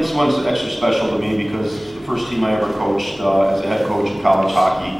This one's extra special to me because the first team I ever coached uh, as a head coach in college hockey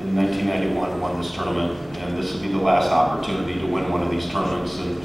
in 1991 won this tournament, and this will be the last opportunity to win one of these tournaments. And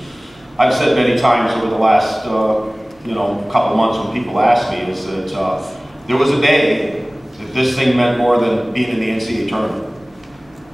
I've said many times over the last, uh, you know, couple months when people ask me is that uh, there was a day that this thing meant more than being in the NCAA tournament.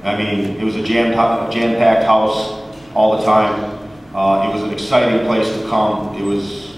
I mean, it was a jam jam-packed house all the time. Uh, it was an exciting place to come. It was,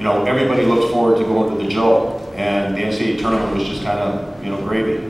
you know, everybody looked forward to going to the Joe, and the NCAA tournament was just kind of, you know, gravy.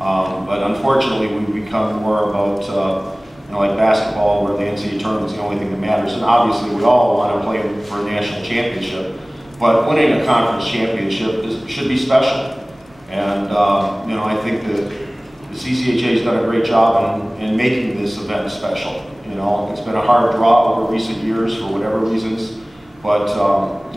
Um, but unfortunately, we've become more about, uh, you know, like basketball, where the NCAA tournament is the only thing that matters. And obviously, we all want to play for a national championship. But winning a conference championship is, should be special. And, uh, you know, I think that the CCHA has done a great job in, in making this event special. You know, it's been a hard draw over recent years for whatever reasons. But, um,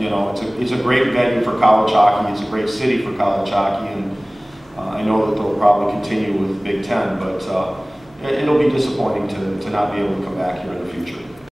you know, it's a, it's a great venue for college hockey. It's a great city for college hockey. And, uh, I know that they'll probably continue with Big Ten, but uh, it'll be disappointing to, to not be able to come back here in the future.